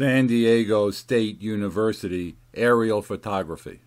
San Diego State University Aerial Photography.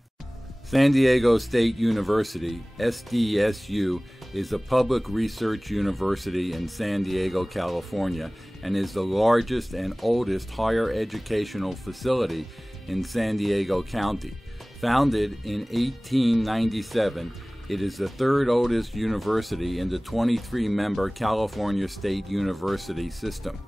San Diego State University, SDSU, is a public research university in San Diego, California, and is the largest and oldest higher educational facility in San Diego County. Founded in 1897, it is the third oldest university in the 23 member California State University system.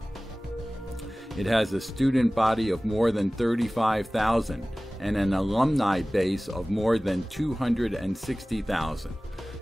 It has a student body of more than 35,000 and an alumni base of more than 260,000.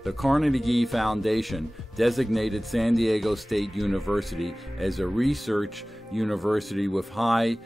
The Carnegie Foundation designated San Diego State University as a research university with high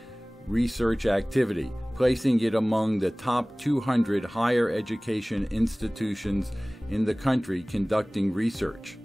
research activity, placing it among the top 200 higher education institutions in the country conducting research.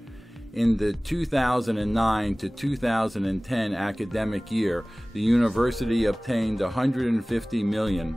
In the 2009 to 2010 academic year, the university obtained 150 million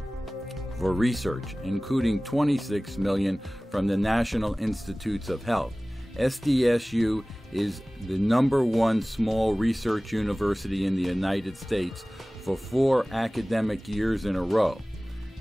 for research, including 26 million from the National Institutes of Health. SDSU is the number one small research university in the United States for four academic years in a row.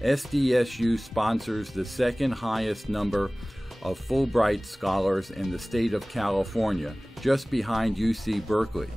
SDSU sponsors the second highest number of Fulbright scholars in the state of California, just behind UC Berkeley.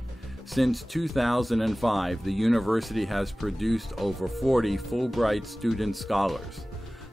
Since 2005, the university has produced over 40 Fulbright student scholars.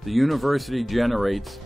The university generates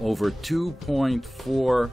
over 2.4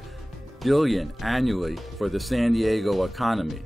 billion annually for the San Diego economy.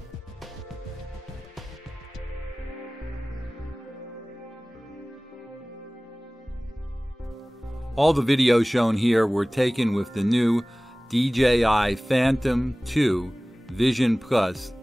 All the videos shown here were taken with the new DJI Phantom 2 Vision Plus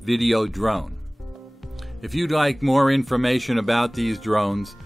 video drone. If you'd like more information about these drones,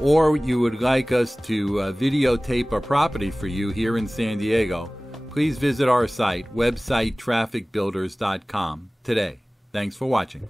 or you would like us to uh, videotape a property for you here in San Diego, please visit our site, website trafficbuilders.com, today. Thanks for watching.